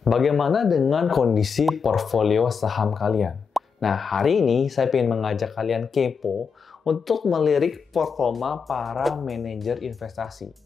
Bagaimana dengan kondisi portfolio saham kalian? Nah, hari ini saya ingin mengajak kalian kepo untuk melirik performa para manajer investasi.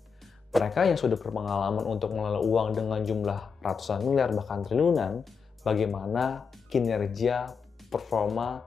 Mereka yang sudah berpengalaman untuk mengelola uang dengan jumlah ratusan miliar bahkan triliunan, bagaimana kinerja performa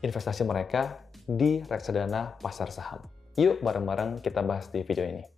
investasi mereka di reksadana pasar saham. Yuk bareng-bareng kita bahas di video ini.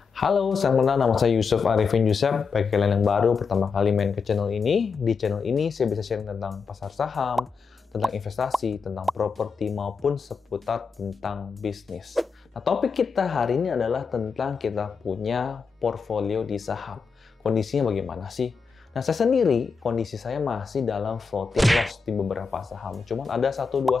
Halo, salam kenal. Nama saya Yusuf Arifin Yusuf. Bagi kalian yang baru pertama kali main ke channel ini, di channel ini saya bisa sharing tentang pasar saham, tentang investasi, tentang properti maupun seputar tentang bisnis. Nah, topik kita hari ini adalah tentang kita punya portfolio di saham. Kondisinya bagaimana sih? Nah, saya sendiri, kondisi saya masih dalam floating loss di beberapa saham. Cuman ada satu dua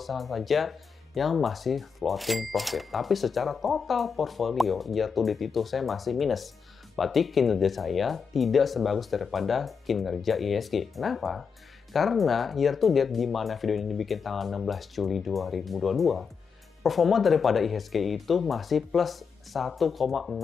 saham saja yang masih floating profit. Tapi secara total portfolio year to date itu saya masih minus. Berarti kinerja saya tidak sebagus daripada kinerja ISG. Kenapa? Karena year to date di mana video ini dibikin tanggal 16 Juli 2022, performa daripada IHSG itu masih plus 1,07%.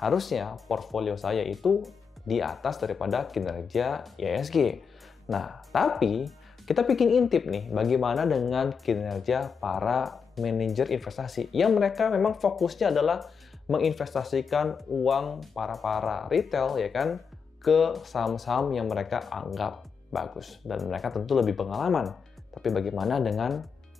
Harusnya portfolio saya itu di atas daripada kinerja IHSG. Nah, tapi kita bikin intip nih, bagaimana dengan kinerja para manajer investasi yang mereka memang fokusnya adalah menginvestasikan uang para-para retail ya kan ke saham-saham yang mereka anggap bagus dan mereka tentu lebih pengalaman. Tapi bagaimana dengan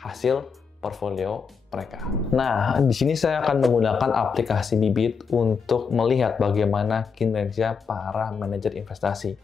hasil portfolio mereka. Nah, di sini saya akan menggunakan aplikasi Bibit untuk melihat bagaimana kinerja para manajer investasi.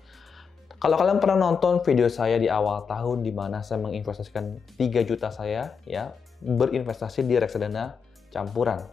Kalau kalian pernah nonton video saya di awal tahun di mana saya menginvestasikan 3 juta saya ya berinvestasi di reksadana campuran.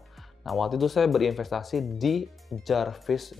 Nah, waktu itu saya berinvestasi di Jarvis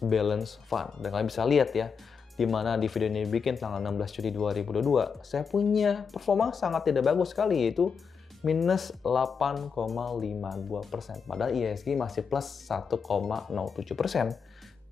Balance Fund. Dan kalian bisa lihat ya, di mana di video ini bikin tanggal 16 Juli 2022, saya punya performa sangat tidak bagus sekali, yaitu minus 8,52%. Padahal ISG masih plus 1,07%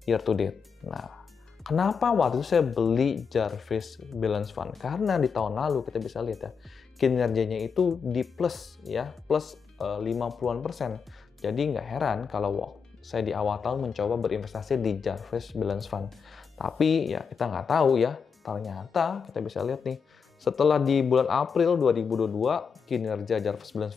year to date. Nah, Kenapa waktu itu saya beli Jarvis Balance Fund? Karena di tahun lalu kita bisa lihat ya, kinerjanya itu di plus ya, plus uh, 50-an persen. Jadi nggak heran kalau saya di awal tahun mencoba berinvestasi di Jarvis Balance Fund. Tapi ya kita nggak tahu ya, ternyata kita bisa lihat nih, setelah di bulan April 2022, kinerja Jarvis Balance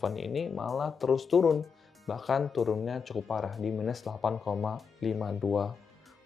Fund ini malah terus turun. Bahkan turunnya cukup parah, di minus 8,52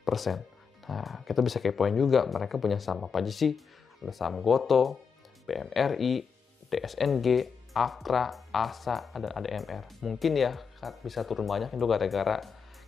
persen. Nah, kita bisa kepoin juga mereka punya saham apa aja sih? Ada saham Goto, BMRI, DSNG, Akra, ASA, dan ADMR. Mungkin ya bisa turun banyak itu gara-gara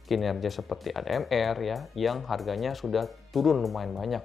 kinerja seperti ADMR ya yang harganya sudah turun lumayan banyak.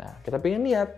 Nah, kita pengen lihat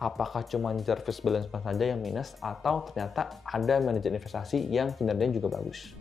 apakah cuma Jarvis Balance Fund saja yang minus atau ternyata ada manajer investasi yang kinerjanya juga bagus.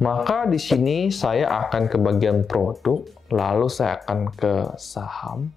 Maka di sini saya akan ke bagian produk, lalu saya akan ke saham,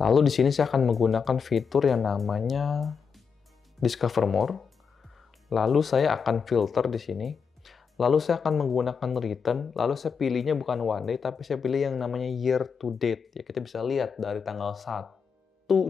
lalu di sini saya akan menggunakan fitur yang namanya Discover More, lalu saya akan filter di sini, lalu saya akan menggunakan return, lalu saya pilihnya bukan one day, tapi saya pilih yang namanya year to date. Ya kita bisa lihat dari tanggal 1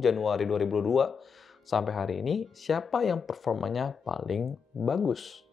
Januari 2022 sampai hari ini siapa yang performanya paling bagus.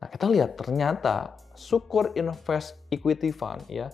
Nah, kita lihat ternyata Sukor Invest Equity Fund ya,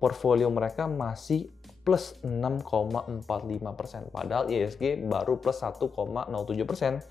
portfolio mereka masih plus 6,45%. Padahal ISG baru plus 1,07%.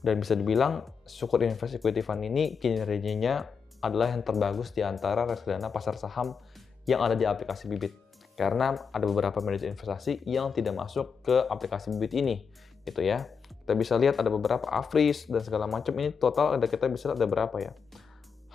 Dan bisa dibilang Sukor Invest Equity Fund ini kinerjanya adalah yang terbagus di antara reksadana pasar saham yang ada di aplikasi Bibit karena ada beberapa manajer investasi yang tidak masuk ke aplikasi Bibit ini gitu ya. Kita bisa lihat ada beberapa Afris dan segala macam. Ini total ada kita bisa lihat ada berapa ya?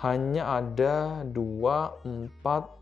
Hanya ada 2, 4,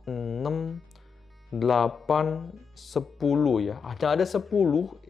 6, 8, 10 ya. Hanya ada 10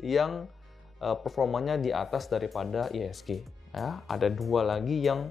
yang uh, performanya di atas daripada ISG ya. Ada dua lagi yang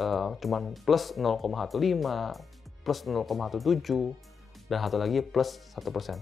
uh, cuman plus 0,15 plus 0,17 dan satu lagi plus 1%.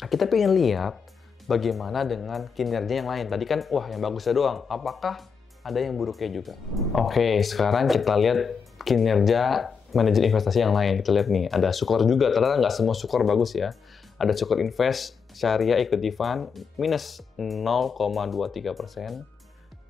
Nah, kita pengen lihat bagaimana dengan kinerja yang lain. Tadi kan, wah yang bagusnya doang. Apakah ada yang buruknya juga. Oke, sekarang kita lihat kinerja manajer investasi yang lain. Kita lihat nih, ada Sukor juga. Ternyata nggak semua Sukor bagus ya. Ada Sukor Invest Syariah Equity Fund minus 0,23 persen.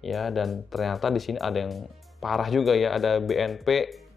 Ya, dan ternyata di sini ada yang parah juga ya. Ada BNP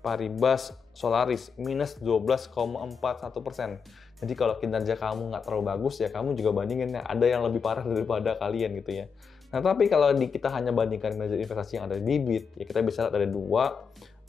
Paribas Solaris minus 12,41 persen. Jadi kalau kinerja kamu nggak terlalu bagus ya kamu juga bandingin ya ada yang lebih parah daripada kalian gitu ya. Nah tapi kalau di, kita hanya bandingkan manajer investasi yang ada di bibit ya kita bisa lihat ada 2,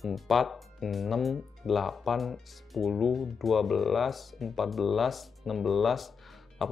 4, 6, 8, 10, 12, 14, 16, 18,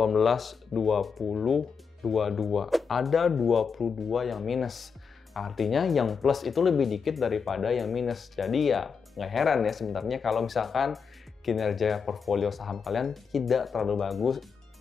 20, 22. Ada 22 yang minus. Artinya yang plus itu lebih dikit daripada yang minus. Jadi ya nggak heran ya sebenarnya kalau misalkan kinerja portfolio saham kalian tidak terlalu bagus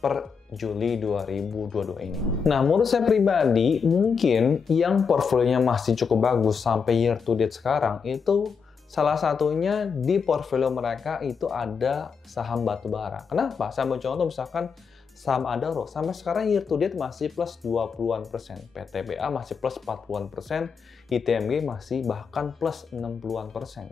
per Juli 2022 ini. Nah, menurut saya pribadi, mungkin yang portfolionya masih cukup bagus sampai year to date sekarang itu salah satunya di portfolio mereka itu ada saham batubara. Kenapa? Saya mau contoh misalkan saham Adaro sampai sekarang year to date masih plus 20-an persen. PTBA masih plus 40-an persen. ITMG masih bahkan plus 60-an persen.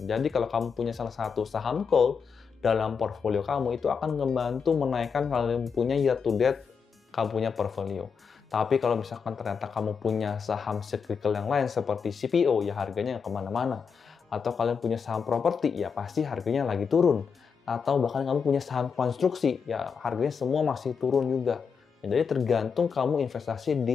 Jadi kalau kamu punya salah satu saham coal dalam portfolio kamu itu akan membantu menaikkan kalian punya year to date kamu punya portfolio. Tapi kalau misalkan ternyata kamu punya saham cyclical yang lain seperti CPO, ya harganya ke mana-mana. Atau kalian punya saham properti, ya pasti harganya lagi turun atau bahkan kamu punya saham konstruksi, ya harganya semua masih turun juga. Ya, jadi tergantung kamu investasi di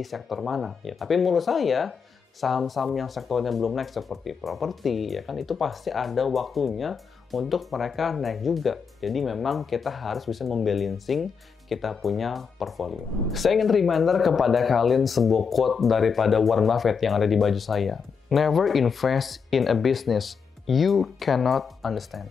sektor mana. Ya, tapi menurut saya saham-saham yang sektornya belum naik seperti properti, ya kan itu pasti ada waktunya untuk mereka naik juga. Jadi memang kita harus bisa membalancing kita punya portfolio. Saya ingin reminder kepada kalian sebuah quote daripada Warren Buffett yang ada di baju saya. Never invest in a business you cannot understand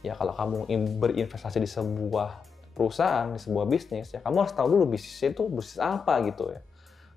ya kalau kamu berinvestasi di sebuah perusahaan, di sebuah bisnis, ya kamu harus tahu dulu bisnis itu bisnis apa gitu ya.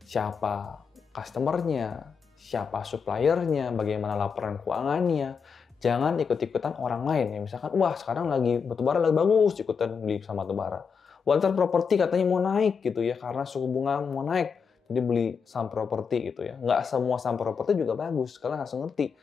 Siapa customernya, siapa suppliernya, bagaimana laporan keuangannya. Jangan ikut-ikutan orang lain ya. Misalkan, wah sekarang lagi batubara lagi bagus, ikutan beli sama batubara. Water properti katanya mau naik gitu ya, karena suku bunga mau naik. Jadi beli saham properti gitu ya. Nggak semua saham properti juga bagus, kalian harus ngerti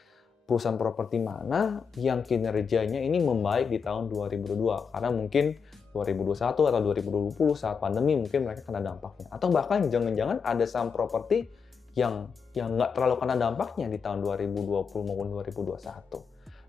perusahaan properti mana yang kinerjanya ini membaik di tahun 2022 karena mungkin 2021 atau 2020 saat pandemi mungkin mereka kena dampaknya atau bahkan jangan-jangan ada saham properti yang yang nggak terlalu kena dampaknya di tahun 2020 maupun 2021.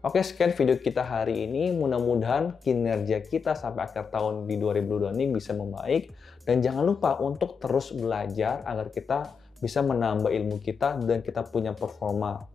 Oke, sekian video kita hari ini. Mudah-mudahan kinerja kita sampai akhir tahun di 2022 ini bisa membaik. Dan jangan lupa untuk terus belajar agar kita bisa menambah ilmu kita dan kita punya performa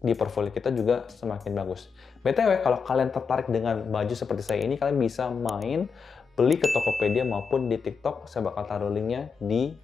di portfolio kita juga semakin bagus. BTW, kalau kalian tertarik dengan baju seperti saya ini, kalian bisa main beli ke Tokopedia maupun di TikTok. Saya bakal taruh linknya di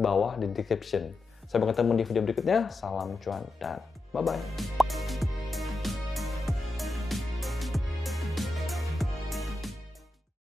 bawah di description. Bakal ketemu di video berikutnya. Salam cuan dan bye-bye.